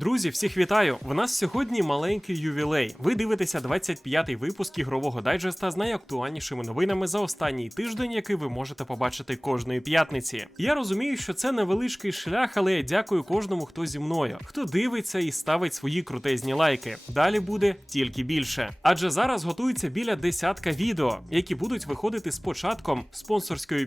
Друзі, всіх вітаю! В нас сьогодні маленький ювілей. Ви дивитеся 25-й випуск ігрового дайджеста з найактуальнішими новинами за останній тиждень, який ви можете побачити кожної п'ятниці. Я розумію, що це невеличкий шлях, але я дякую кожному, хто зі мною, хто дивиться і ставить свої крутезні лайки. Далі буде тільки більше. Адже зараз готується біля десятка відео, які будуть виходити з початком спонсорської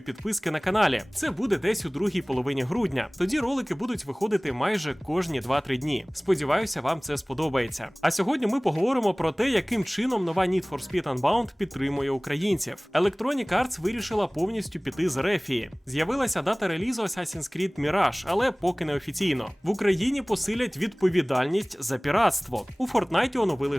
підписки на каналі. Це буде десь у другій половині грудня. Тоді ролики будуть виходити майже кожні 2-3 дні. Сподіваюся, вам це сподобається. А сьогодні ми поговоримо про те, яким чином нова Need for Speed Unbound підтримує українців. Electronic Arts вирішила повністю піти з рефії. З'явилася дата релізу Assassin's Creed Mirage, але поки не офіційно. В Україні посилять відповідальність за піратство. У Fortnite оновили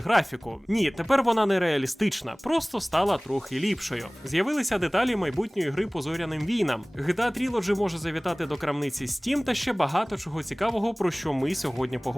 графіку. Ні, тепер вона не реалістична, просто стала трохи ліпшою. З'явилися деталі майбутньої гри по зоряним війнам. GTA Trilogy може завітати до крамниці Steam та ще багато чого цікавого, про що ми сьогодні поговоримо.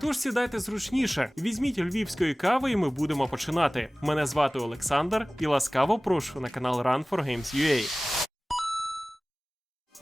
Тож сідайте зручніше, візьміть львівської кави, і ми будемо починати. Мене звати Олександр і ласкаво прошу на канал Run for Games UA.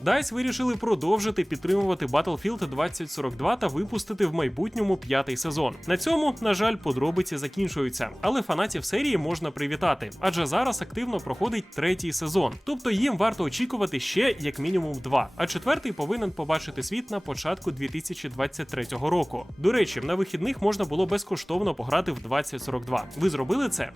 DICE вирішили продовжити підтримувати Battlefield 2042 та випустити в майбутньому п'ятий сезон. На цьому, на жаль, подробиці закінчуються, але фанатів серії можна привітати, адже зараз активно проходить третій сезон. Тобто їм варто очікувати ще як мінімум два. А четвертий повинен побачити світ на початку 2023 року. До речі, на вихідних можна було безкоштовно пограти в 2042. Ви зробили це?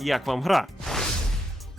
Як вам гра?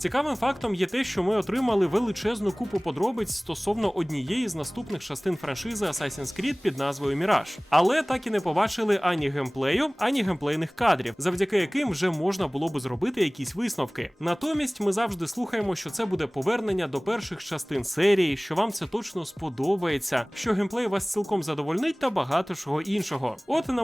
Цікавим фактом є те, що ми отримали величезну купу подробиць стосовно однієї з наступних частин франшизи Assassin's Creed під назвою Mirage. Але так і не побачили ані геймплею, ані геймплейних кадрів, завдяки яким вже можна було би зробити якісь висновки. Натомість ми завжди слухаємо, що це буде повернення до перших частин серії, що вам це точно сподобається, що геймплей вас цілком задовольнить та багато чого іншого. От на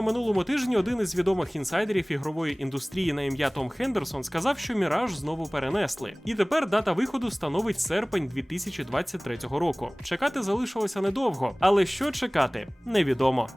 минулому тижні один із відомих інсайдерів ігрової індустрії на ім'я Том Хендерсон сказав, що Mirage знову перенесли. І тепер дата виходу становить серпень 2023 року. Чекати залишилося недовго, але що чекати, невідомо.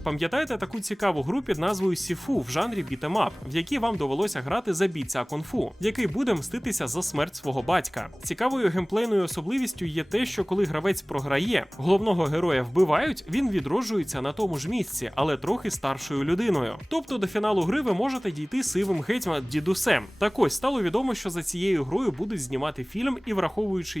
Пам'ятаєте таку цікаву гру під назвою Сіфу в жанрі бітемап, в якій вам довелося грати за бійця кунг-фу, який буде мститися за смерть свого батька. Цікавою геймплейною особливістю є те, що коли гравець програє, головного героя вбивають, він відроджується на тому ж місці, але трохи старшою людиною. Тобто до фіналу гри ви можете дійти сивим гетьман дідусем. Так ось стало відомо, що за цією грою будуть знімати фільм, і враховуючи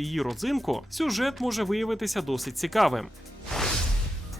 її родзинку, сюжет може виявитися досить цікавим.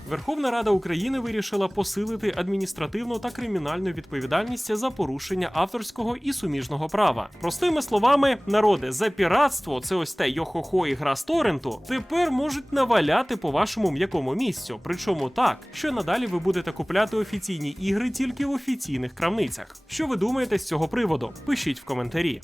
Верховна Рада України вирішила посилити адміністративну та кримінальну відповідальність за порушення авторського і суміжного права. Простими словами, народи за піратство, це ось те йохохо і гра з торренту, тепер можуть наваляти по вашому м'якому місцю. Причому так, що надалі ви будете купляти офіційні ігри тільки в офіційних крамницях. Що ви думаєте з цього приводу? Пишіть в коментарі.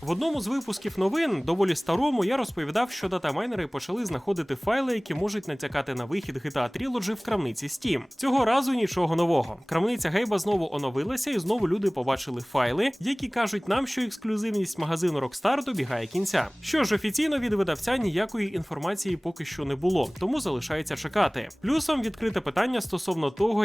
В одному з випусків новин, доволі старому, я розповідав, що датамайнери почали знаходити файли, які можуть натякати на вихід GTA Trilogy в крамниці Steam. Цього разу нічого нового. Крамниця Гейба знову оновилася, і знову люди побачили файли, які кажуть нам, що ексклюзивність магазину Rockstar добігає кінця. Що ж, офіційно від видавця ніякої інформації поки що не було, тому залишається чекати. Плюсом відкрите питання стосовно того,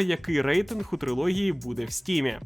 який рейтинг у трилогії буде в стімі.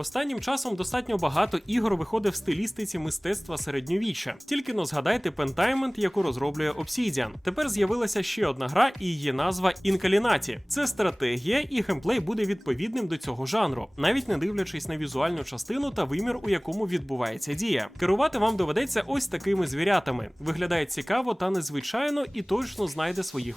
Останнім часом достатньо багато ігор виходить в стилістиці мистецтва середньовіччя. Тільки но згадайте Pentiment, яку розроблює Obsidian. Тепер з'явилася ще одна гра, і її назва Інкалінаті. Це стратегія, і геймплей буде відповідним до цього жанру, навіть не дивлячись на візуальну частину та вимір, у якому відбувається дія. Керувати вам доведеться ось такими звірятами. Виглядає цікаво та незвичайно і точно знайде своїх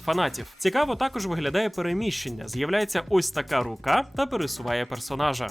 фанатів. Цікаво також виглядає переміщення. З'являється ось така рука та пересуває персонажа.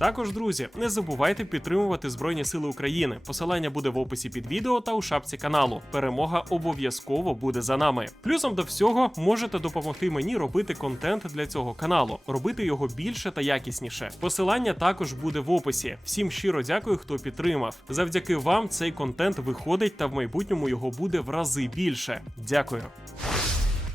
Також, друзі, не забувайте підтримувати Збройні Сили України. Посилання буде в описі під відео та у шапці каналу. Перемога обов'язково буде за нами. Плюсом до всього можете допомогти мені робити контент для цього каналу, робити його більше та якісніше. Посилання також буде в описі. Всім щиро дякую, хто підтримав. Завдяки вам цей контент виходить та в майбутньому його буде в рази більше. Дякую.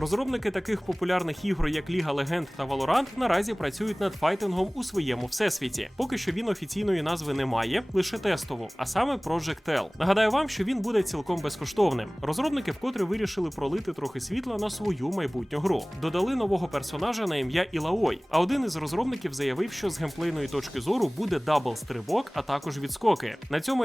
Розробники таких популярних ігор, як Ліга Легенд та Valorant, наразі працюють над файтингом у своєму всесвіті. Поки що він офіційної назви не має, лише тестову, а саме Project L. Нагадаю вам, що він буде цілком безкоштовним. Розробники вкотре вирішили пролити трохи світла на свою майбутню гру. Додали нового персонажа на ім'я Ілаой. А один із розробників заявив, що з геймплейної точки зору буде дабл стрибок, а також відскоки. На цьому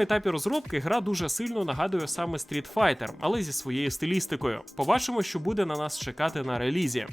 етапі розробки гра дуже сильно нагадує саме Street Fighter, але зі своєю стилістикою. Побачимо, що буде на нас чекати на релізі.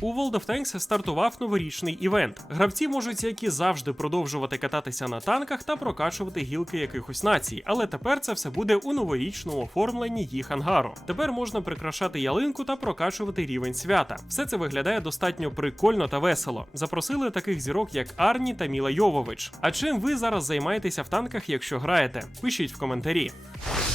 У World of Tanks стартував новорічний івент. Гравці можуть, як і завжди, продовжувати кататися на танках та прокачувати гілки якихось націй, але тепер це все буде у новорічному оформленні їх ангару. Тепер можна прикрашати ялинку та прокачувати рівень свята. Все це виглядає достатньо прикольно та весело. Запросили таких зірок, як Арні та Міла Йовович. А чим ви зараз займаєтеся в танках, якщо граєте? Пишіть в коментарі.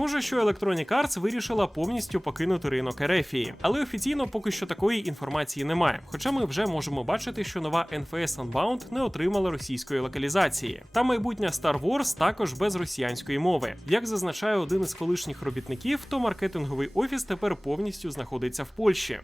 Схоже, що Electronic Arts вирішила повністю покинути ринок Ерефії, але офіційно поки що такої інформації немає. Хоча ми вже можемо бачити, що нова NFS Unbound не отримала російської локалізації. Та майбутня Star Wars також без росіянської мови. Як зазначає один із колишніх робітників, то маркетинговий офіс тепер повністю знаходиться в Польщі.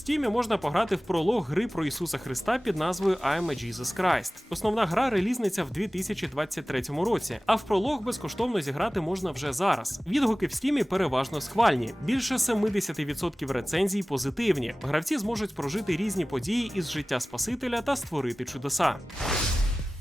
Стімі можна пограти в пролог гри про Ісуса Христа під назвою I'm a Jesus Christ. Основна гра релізниця в 2023 році, а в пролог безкоштовно зіграти можна вже зараз. Відгуки в стімі переважно схвальні. Більше 70% рецензій позитивні. Гравці зможуть прожити різні події із життя Спасителя та створити чудеса.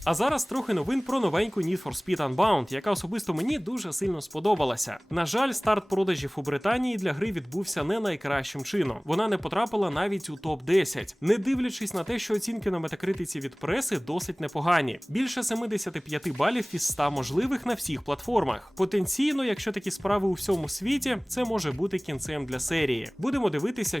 А зараз трохи новин про новеньку Need for Speed Unbound, яка особисто мені дуже сильно сподобалася. На жаль, старт продажів у Британії для гри відбувся не найкращим чином. Вона не потрапила навіть у топ 10 не дивлячись на те, що оцінки на метакритиці від преси досить непогані. Більше 75 балів із 100 можливих на всіх платформах. Потенційно, якщо такі справи у всьому світі, це може бути кінцем для серії. Будемо дивитися,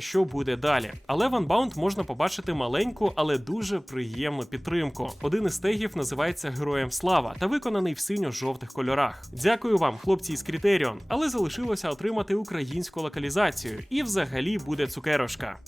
що буде далі. Але в Unbound можна побачити маленьку, але дуже приємну підтримку. Один із тегів називається Героям Слава та виконаний в синьо-жовтих кольорах. Дякую вам, хлопці із критеріон, але залишилося отримати українську локалізацію, і взагалі буде цукерочка.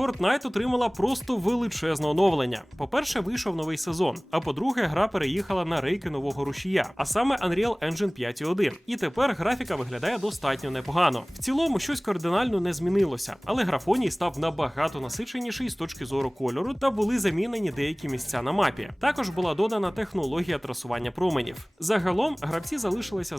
Fortnite отримала просто величезне оновлення. По-перше, вийшов новий сезон. А по-друге, гра переїхала на рейки нового рушія, а саме Unreal Engine 5.1. І тепер графіка виглядає достатньо непогано. В цілому щось кардинально не змінилося, але графоній став набагато насиченіший з точки зору кольору та були замінені деякі місця на мапі. Також була додана технологія трасування променів. Загалом гравці залишилися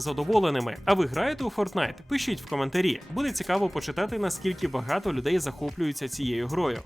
задоволеними. А ви граєте у Fortnite? Пишіть в коментарі. Буде цікаво почитати, наскільки багато людей захоплюються цією грою.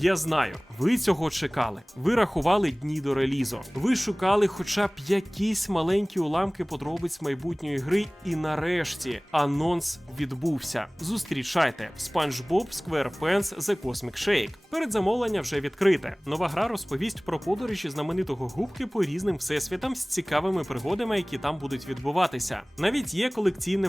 Я знаю, ви цього чекали. Ви рахували дні до релізу. Ви шукали хоча б якісь маленькі уламки подробиць майбутньої гри, і нарешті анонс відбувся. Зустрічайте SpongeBob SquarePants The Cosmic Shake. Передзамовлення вже відкрите. Нова гра розповість про подорожі знаменитого губки по різним всесвітам з цікавими пригодами, які там будуть відбуватися. Навіть є колекційне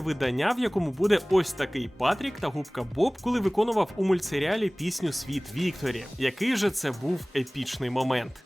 видання, в якому буде ось такий Патрік та губка Боб, коли виконував у мультсеріалі пісню Світ Вікторі. Який же це був епічний момент.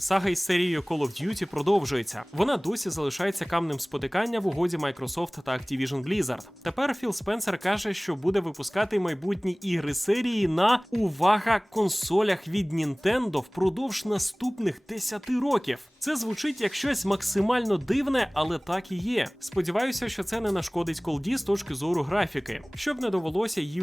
Сага із серією Call of Duty продовжується. Вона досі залишається камнем спотикання в угоді Microsoft та Activision Blizzard. Тепер Філ Спенсер каже, що буде випускати майбутні ігри серії на увага консолях від Nintendo впродовж наступних 10 років. Це звучить як щось максимально дивне, але так і є. Сподіваюся, що це не нашкодить колді з точки зору графіки, щоб не довелося її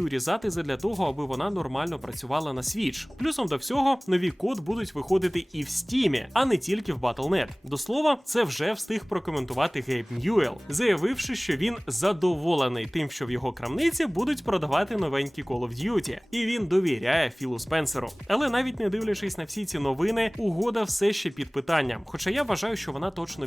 урізати задля того, аби вона нормально працювала на Switch. Плюсом до всього, нові код будуть виходити і в Steam, а не тільки в Battle.net. До слова, це вже встиг прокоментувати Гейб Ньюел, заявивши, що він задоволений тим, що в його крамниці будуть продавати новенькі Call of Duty, і він довіряє Філу Спенсеру. Але навіть не дивлячись на всі ці новини, угода все ще під питанням. Хоча я вважаю, що вона точно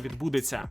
відбудеться.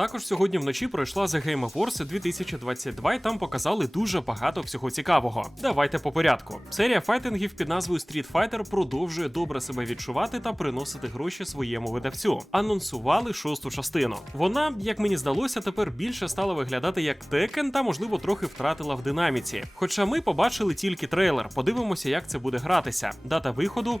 Також сьогодні вночі пройшла The Game Awards 2022 і там показали дуже багато всього цікавого. Давайте по порядку. Серія файтингів під назвою Street Fighter продовжує добре себе відчувати та приносити гроші своєму видавцю. Анонсували шосту частину. Вона, як мені здалося, тепер більше стала виглядати як Tekken та, можливо, трохи втратила в динаміці. Хоча ми побачили тільки трейлер, подивимося, як це буде гратися. Дата виходу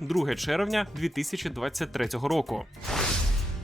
2 червня 2023 року.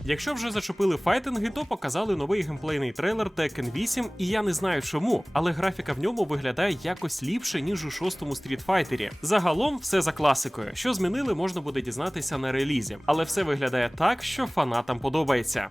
Якщо вже зачепили файтинги, то показали новий геймплейний трейлер Tekken 8, і я не знаю чому, але графіка в ньому виглядає якось ліпше, ніж у шостому стрітфайтері. Загалом все за класикою. Що змінили, можна буде дізнатися на релізі, але все виглядає так, що фанатам подобається.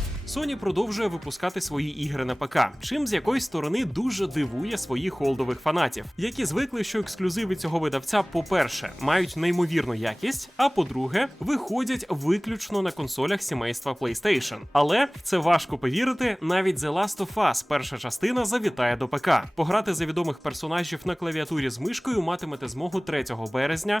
Sony продовжує випускати свої ігри на ПК, чим з якоїсь сторони дуже дивує своїх холдових фанатів, які звикли, що ексклюзиви цього видавця, по-перше, мають неймовірну якість, а по-друге, виходять виключно на консолях сімейства PlayStation. Але це важко повірити, навіть The Last of Us перша частина завітає до ПК. Пограти за відомих персонажів на клавіатурі з мишкою матимете змогу 3 березня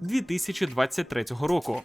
2023 року.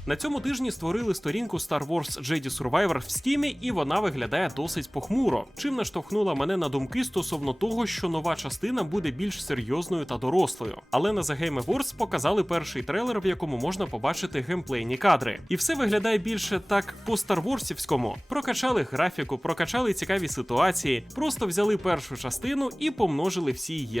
На цьому тижні створили сторінку Star Wars Jedi Survivor в стімі, і вона виглядає досить похмуро. Чим наштовхнула мене на думки стосовно того, що нова частина буде більш серйозною та дорослою. Але на The Game Awards показали перший трейлер, в якому можна побачити геймплейні кадри. І все виглядає більше так по старворсівському. Прокачали графіку, прокачали цікаві ситуації, просто взяли першу частину і помножили всі її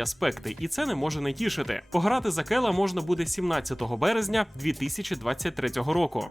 аспекти. І це не може не тішити. Пограти за Кела можна буде 17 березня 2023 року року.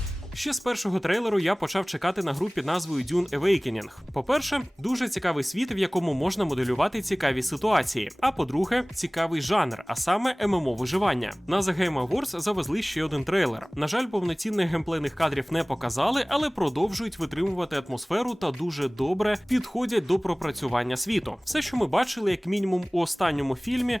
Ще з першого трейлеру я почав чекати на гру під назвою Dune Awakening. По-перше, дуже цікавий світ, в якому можна моделювати цікаві ситуації. А по-друге, цікавий жанр, а саме ММО виживання. На The Game Awards завезли ще один трейлер. На жаль, повноцінних геймплейних кадрів не показали, але продовжують витримувати атмосферу та дуже добре підходять до пропрацювання світу. Все, що ми бачили, як мінімум у останньому фільмі,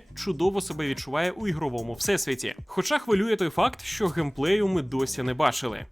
чудово себе відчуває у ігровому всесвіті. Хоча хвилює той факт, що геймплею ми досі не бачили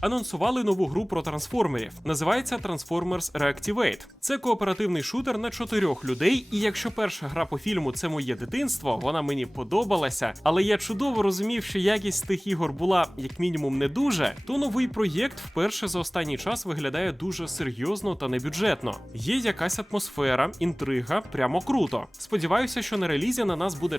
анонсували нову гру про трансформерів. Називається Transformers Reactivate. Це кооперативний шутер на чотирьох людей. І якщо перша гра по фільму це моє дитинство, вона мені подобалася. Але я чудово розумів, що якість тих ігор була як мінімум не дуже, то новий проєкт вперше за останній час виглядає дуже серйозно та небюджетно. Є якась атмосфера, інтрига, прямо круто. Сподіваюся, що на релізі на нас буде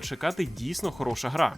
чекати дійсно хороша гра.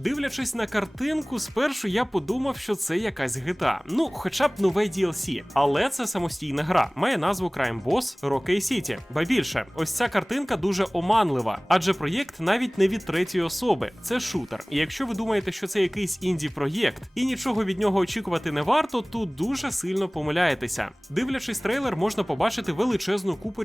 Дивлячись на картинку, спершу я подумав, що це якась гита. Ну, хоча б нове DLC. Але це самостійна гра. Має назву Crime Boss Rocky City. Ба більше, ось ця картинка дуже оманлива, адже проєкт навіть не від третьої особи. Це шутер. І якщо ви думаєте, що це якийсь інді-проєкт і нічого від нього очікувати не варто, то дуже сильно помиляєтеся. Дивлячись трейлер, можна побачити величезну купу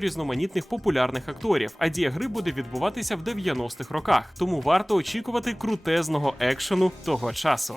різноманітних популярних акторів, а дія гри буде відбуватися в 90-х роках. Тому варто очікувати крутезного екшену того часу.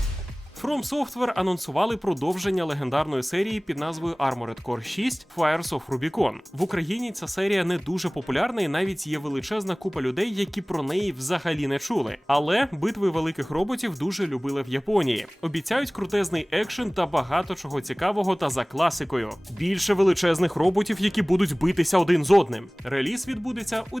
From Software анонсували продовження легендарної серії під назвою Armored Core 6 Fires of Rubicon. В Україні ця серія не дуже популярна і навіть є величезна купа людей, які про неї взагалі не чули. Але битви великих роботів дуже любили в Японії. Обіцяють крутезний екшен та багато чого цікавого та за класикою. Більше величезних роботів, які будуть битися один з одним. Реліз відбудеться у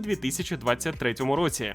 2023 році.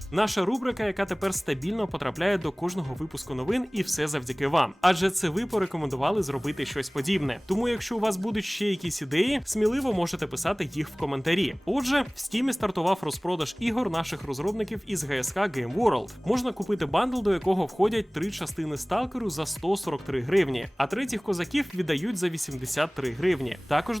Наша рубрика, яка тепер стабільно потрапляє до кожного випуску новин, і все завдяки вам. Адже це ви порекомендували зробити щось подібне. Тому, якщо у вас будуть ще якісь ідеї, сміливо можете писати їх в коментарі. Отже, в стімі стартував розпродаж ігор наших розробників із ГСК Game World. Можна купити бандл, до якого входять три частини сталкеру за 143 гривні, а третіх козаків віддають за 83 гривні. Також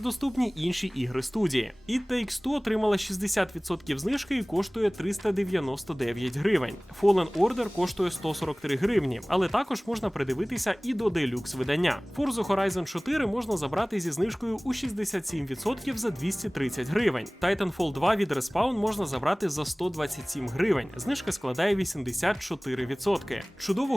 доступні інші ігри студії. І Takes-Two отримала 60% знижки і коштує 399 9 гривень. Fallen Order коштує 143 гривні, але також можна придивитися і до делюкс видання. Forza Horizon 4 можна забрати зі знижкою у 67% за 230 гривень. Titanfall 2 від Respawn можна забрати за 127 гривень. Знижка складає 84%. Чудову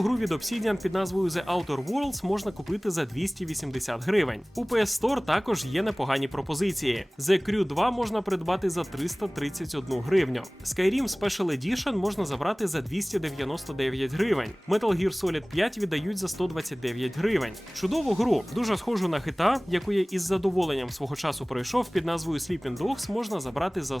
гру від Obsidian під назвою The Outer Worlds можна купити за 280 гривень. У PS Store також є непогані пропозиції. The Crew 2 можна придбати за 331 гривню. Skyrim Special Edition можна забрати за 299 гривень. Metal Gear Solid 5 віддають за 129 гривень. Чудову гру, дуже схожу на хита, яку я із задоволенням свого часу пройшов під назвою Sleeping Dogs, можна забрати за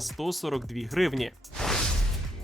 142 гривні.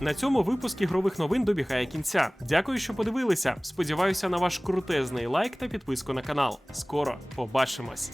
На цьому випуск ігрових новин добігає кінця. Дякую, що подивилися. Сподіваюся на ваш крутезний лайк та підписку на канал. Скоро побачимось.